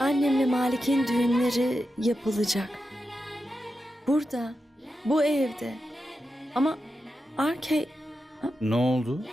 Annemle Malik'in düğünleri yapılacak. Burada, bu evde. Ama Arkey... Ne oldu?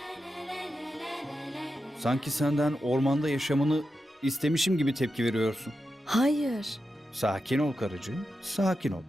Sanki senden ormanda yaşamını istemişim gibi tepki veriyorsun. Hayır. Sakin ol karıcığım, sakin ol.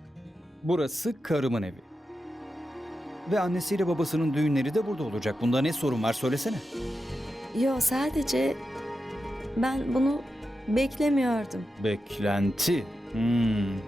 Burası karımın evi. Ve annesiyle babasının düğünleri de burada olacak. Bunda ne sorun var söylesene. Yo sadece ben bunu beklemiyordum. Beklenti. Hmm.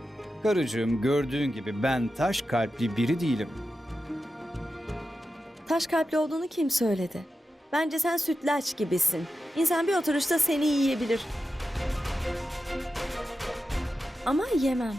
Karıcığım gördüğün gibi ben taş kalpli biri değilim. Taş kalpli olduğunu kim söyledi? Bence sen sütlaç gibisin. İnsan bir oturuşta seni yiyebilir. Ama yemem.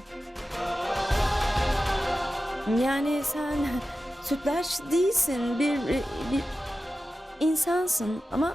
Yani sen sütlaç değilsin. Bir, bir insansın ama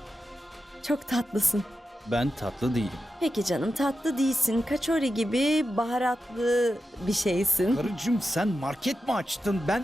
çok tatlısın. Ben tatlı değilim. Peki canım tatlı değilsin. Kaçori gibi baharatlı bir şeysin. Karıcığım sen market mi açtın? Ben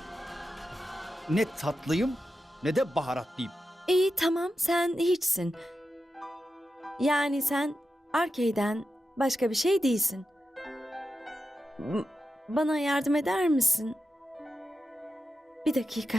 ne tatlıyım ne de baharatlıyım. İyi tamam sen hiçsin. Yani sen Arkey'den başka bir şey değilsin. Bana yardım eder misin? Bir dakika.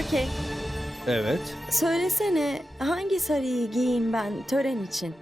Arkey, Evet. söylesene hangi sarıyı giyeyim ben tören için?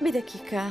Bir dakika.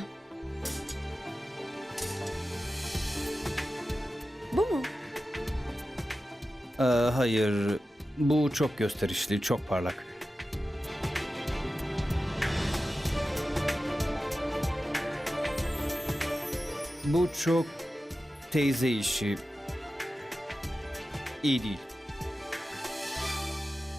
Bu mu? Ee, hayır. Bu çok gösterişli, çok parlak. Bu çok teyze işi. İyi değil.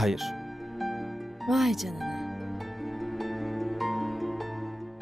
Hayır. Vay canına.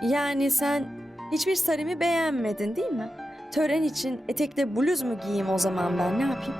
Yani sen hiçbir sarımı beğenmedin değil mi? Tören için etekte bluz mu giyeyim o zaman ben ne yapayım?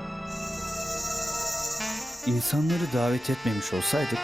İnsanları davet etmemiş olsaydık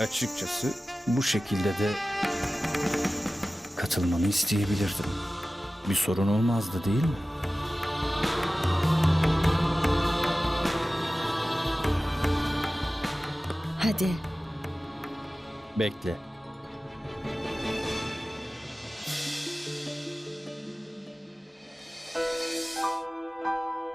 açıkçası bu şekilde de katılmanı isteyebilirdim. Bir sorun olmazdı değil mi? Hadi. Bekle.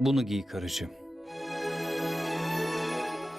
Bunu giy karıcığım.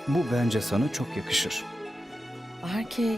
Bu bence sana çok yakışır. Arkey,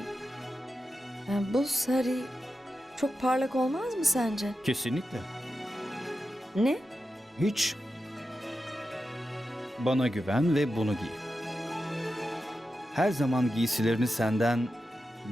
ya bu sarı çok parlak olmaz mı sence? Kesinlikle. Ne? Hiç. Bana güven ve bunu giy. Her zaman giysilerini senden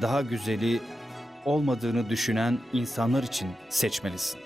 daha güzeli olmadığını düşünen insanlar için seçmelisin.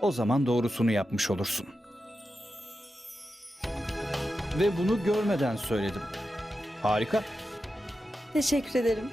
O zaman doğrusunu yapmış olursun. Ve bunu görmeden söyledim. Harika. Teşekkür ederim.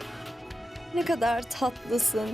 Ne kadar tatlısın.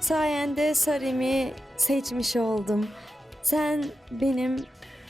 Sayende Sarim'i seçmiş oldum. Sen benim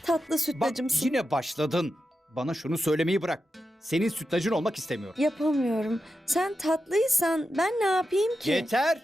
tatlı Bak sütlacımsın. yine başladın. Bana şunu söylemeyi bırak. Senin sütlacın olmak istemiyorum. Yapamıyorum. Sen tatlıysan ben ne yapayım ki? Yeter.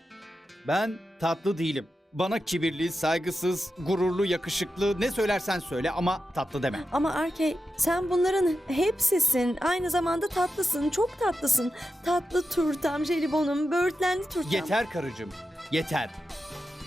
Ben tatlı değilim. Bana kibirli, saygısız, gururlu, yakışıklı ne söylersen söyle ama tatlı deme. Ama Arkey sen bunların hepsisin. Aynı zamanda tatlısın. Çok tatlısın. Tatlı turtam, jelibonum, böğürtlenli turtam. Yeter karıcığım. Yeter.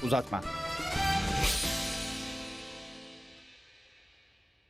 Uzatma.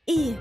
İyi.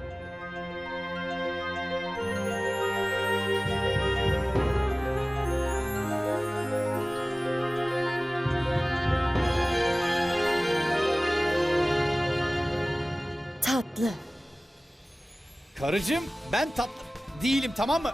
Karıcığım ben tatlı değilim tamam mı?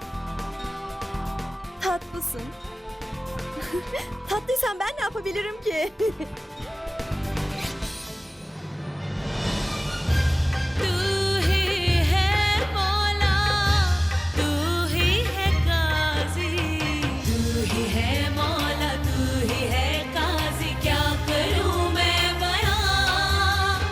Tatlısın. Tatlıysan ben ne yapabilirim ki?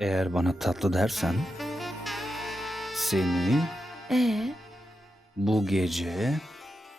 Eğer bana tatlı dersen seni Ee, bu gece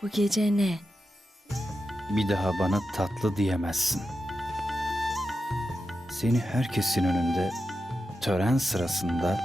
bu gece ne? bir daha bana tatlı diyemezsin. Seni herkesin önünde tören sırasında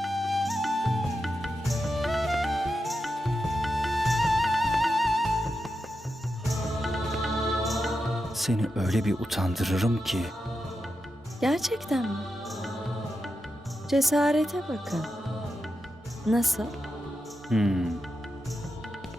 seni öyle bir utandırırım ki Gerçekten mi? Cesarete bakın. Nasıl? Hmm.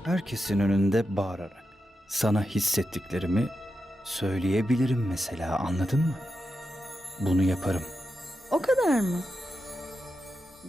Herkesin önünde bağırarak sana hissettiklerimi söyleyebilirim mesela anladın mı? Bunu yaparım. O kadar mı?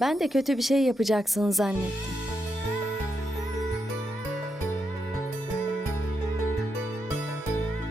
Ben de kötü bir şey yapacaksın zannettim.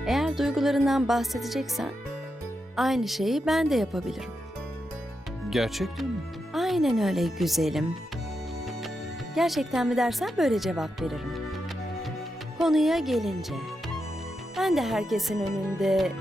Eğer duygularından bahsedeceksen aynı şeyi ben de yapabilirim. Gerçekten mi? Aynen öyle güzelim. Gerçekten mi dersen böyle cevap veririm. Konuya gelince ben de herkesin önünde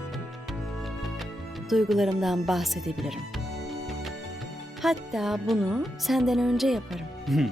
duygularımdan bahsedebilirim. Hatta bunu senden önce yaparım.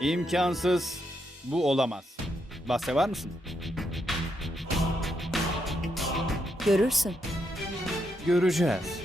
İmkansız. Bu olamaz. Bahse var mısın? Görürsün. Göreceğiz.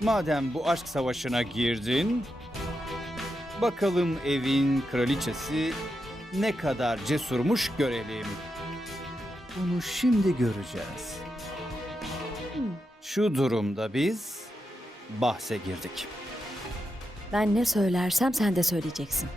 Madem bu aşk savaşına girdin, bakalım evin kraliçesi ne kadar cesurmuş görelim. Bunu şimdi göreceğiz. Şu durumda biz bahse girdik. Ben ne söylersem sen de söyleyeceksin.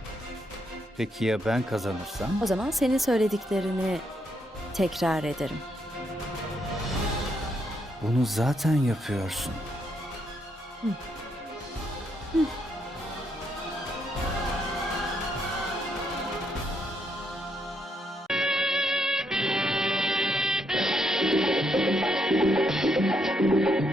Peki ya ben kazanırsam? O zaman senin söylediklerini tekrar ederim. Bunu zaten yapıyorsun.